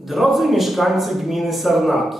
Drodzy mieszkańcy gminy Sarnaki,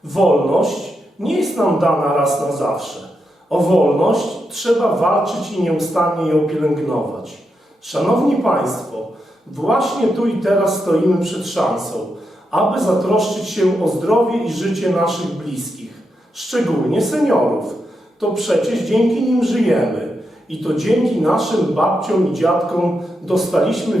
wolność nie jest nam dana raz na zawsze. O wolność trzeba walczyć i nieustannie ją pielęgnować. Szanowni Państwo, właśnie tu i teraz stoimy przed szansą, aby zatroszczyć się o zdrowie i życie naszych bliskich, szczególnie seniorów. To przecież dzięki nim żyjemy i to dzięki naszym babciom i dziadkom dostaliśmy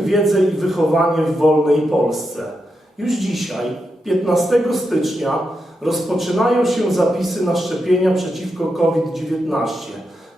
wiedzę i wychowanie w wolnej Polsce. Już dzisiaj, 15 stycznia, rozpoczynają się zapisy na szczepienia przeciwko COVID-19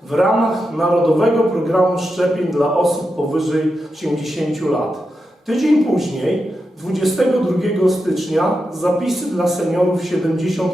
w ramach Narodowego Programu Szczepień dla osób powyżej 80 lat. Tydzień później, 22 stycznia, zapisy dla seniorów 70.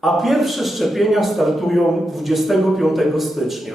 A pierwsze szczepienia startują 25 stycznia.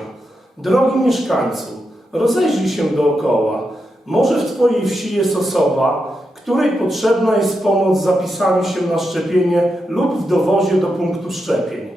Drogi mieszkańcu, rozejrzyj się dookoła. Może w Twojej wsi jest osoba, której potrzebna jest pomoc z zapisami się na szczepienie lub w dowozie do punktu szczepień.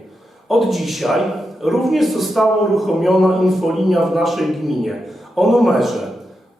Od dzisiaj również została uruchomiona infolinia w naszej gminie o numerze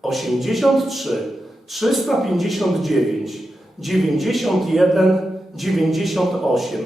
83 359 91 98,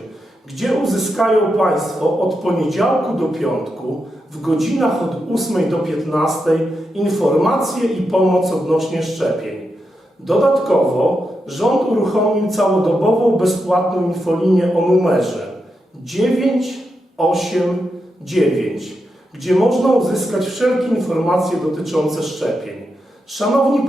gdzie uzyskają Państwo od poniedziałku do piątku w godzinach od 8 do 15 informacje i pomoc odnośnie szczepień. Dodatkowo rząd uruchomił całodobową bezpłatną infolinię o numerze 989, gdzie można uzyskać wszelkie informacje dotyczące szczepień. Szanowni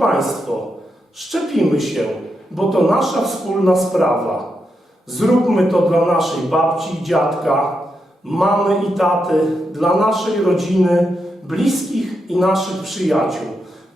Państwo, szczepimy się, bo to nasza wspólna sprawa. Zróbmy to dla naszej babci i dziadka, mamy i taty, dla naszej rodziny, bliskich i naszych przyjaciół.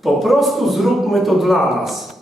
Po prostu zróbmy to dla nas.